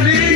me.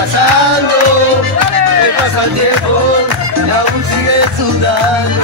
Pasando. Que pasa el tiempo y aún sigue sudando.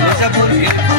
No sé por qué